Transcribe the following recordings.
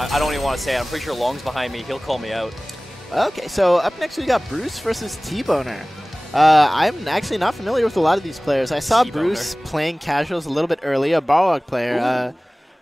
I, don't even want to say it. I'm pretty sure Long's behind me. He'll call me out. Okay, so up next we got Bruce versus T-Boner. Uh, I'm actually not familiar with a lot of these players. I saw Bruce playing casuals a little bit earlier, a Balrog player. Uh,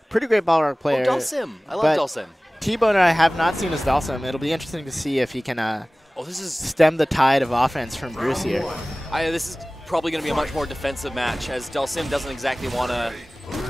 pretty great Balrog player. Oh, Dhalsim. I love Dhalsim. T-Boner I have not seen as Dhalsim. It'll be interesting to see if he can uh, Oh, this is stem the tide of offense from Bruce here. I, this is probably going to be a much more defensive match, as Dhalsim doesn't exactly want to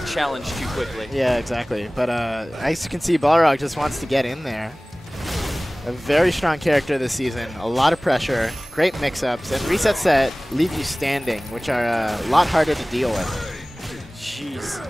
challenge too quickly. Yeah, exactly. But uh, as you can see, Balrog just wants to get in there. A very strong character this season. A lot of pressure, great mix-ups, and resets that leave you standing, which are uh, a lot harder to deal with. Jeez.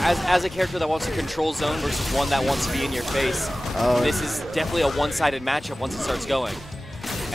As, as a character that wants to control zone versus one that wants to be in your face, Oh. this is definitely a one-sided matchup once it starts going.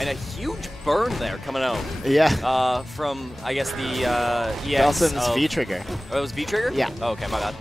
And a huge burn there coming out Yeah. uh, from, I guess, the uh, EX of- V-Trigger. Oh, it was V-Trigger? Yeah. Oh, okay, my bad.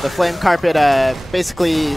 The Flame Carpet uh, basically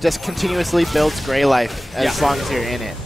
just continuously builds Grey Life as Yeah. long as you're in it.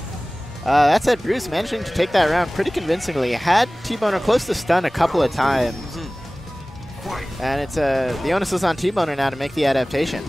Uh, that said, Bruce managing to take that round pretty convincingly. Had T-Boner close to stun a couple of times. And it's uh, the onus is on T-Boner now to make the adaptation.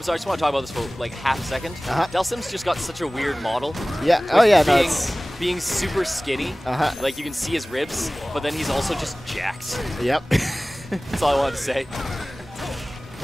I'm sorry, I just want to talk about this for like half a 2nd Uh-huh. Dhalsim's just got such a weird model. Yeah. Oh yeah. Being, it's, being super skinny. Uh-huh. Like you can see his ribs, but then he's also just jacked. yep. That's all I wanted to say.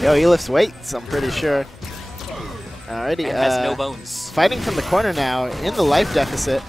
Yo, he lifts weights. I'm pretty sure. Alrighty. And has no uh, bones. fighting from the corner now in the life deficit.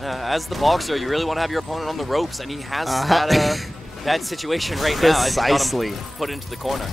Uh, as the boxer, you really want to have your opponent on the ropes, and he has Uh-huh. that uh, that situation right now. as he's got him Precisely. Put into the corner.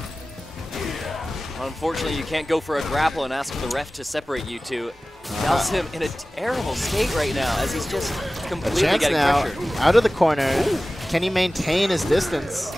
Unfortunately, you can't go for a grapple and ask for the ref to separate you two. Uh-huh. Dhalsim in a terrible state right now, as he's just completely getting now pressured. out of the corner. Can he maintain his distance?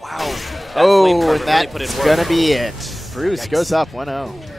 Wow. That oh, and that's really work. gonna be it. Bruce Yikes. goes up oh. 1-0.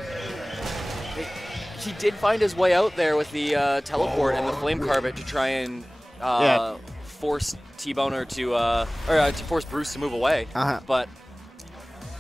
He did find his way out there with the uh, teleport and the flame carpet to try and uh, force T-Boner to, uh, or uh, to force Bruce to move away. Uh-huh. But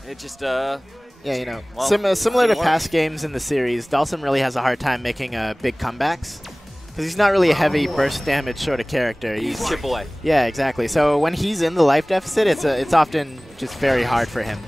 it just, uh, Yeah, you know, Well, sim- uh, similar to past games in the series, Dhalsim really has a hard time making uh, big comebacks because he's not really a heavy burst damage sort of character. He's he's chip away. yeah, exactly. So when he's in the life deficit, it's a, it's often just very hard for him.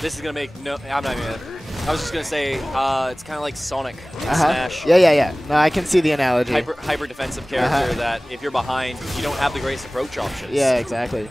This is gonna make no. I'm not even. I was just gonna say uh, it's kind of like Sonic in Uh-huh. Smash. Yeah, yeah, yeah. No, I can see the analogy. Hyper, hyper defensive character Uh-huh. that if you're behind, you don't have the greatest approach options. Yeah, exactly.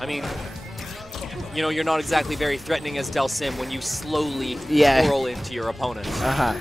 I mean, you know, you're not exactly very threatening as Dhalsim when you slowly Yeah. twirl into your opponent. Uh huh.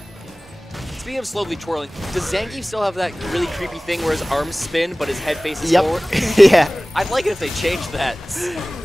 Speaking of slowly twirling, does Zangief still have that really creepy thing where his arms spin but his head faces Yep. forward? yeah. I'd like it if they changed that.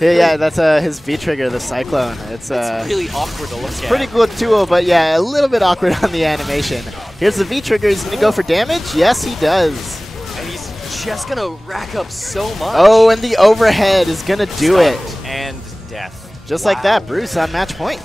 Yeah, yeah. That's uh, his V trigger, the Cyclone. It's uh, It's really awkward to look at. pretty good too, but yeah, a little bit awkward on the animation. Here's the V trigger. He's gonna go for damage. Yes, he does. And he's just gonna rack up so much. Oh, and the overhead is gonna do it. And death. Just like that, Bruce on match point.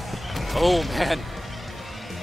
Oh man.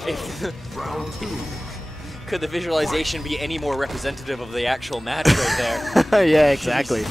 Could the visualization be any more representative of the actual match right there? yeah, exactly.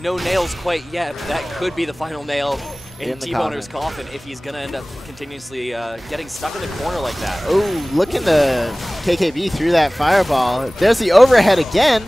No nails quite yet. but That could be the final nail in, In T-Boner's coffin. if he's gonna end up continuously uh, getting stuck in the corner like that. Oh, looking to KKB through that fireball. There's the overhead again.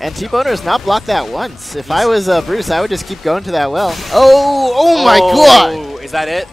And T-Boner has not blocked that once. If I was uh, Bruce, I would just keep going to that well. Oh, oh my god! Oh, Is that it?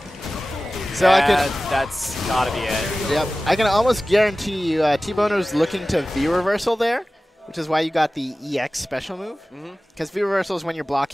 So I can. That's gotta be it. yep, I can almost guarantee you uh, T-Boner's looking to V reversal there, which is why you got the EX special move. Mhm. Because V reversal is when you're blocking.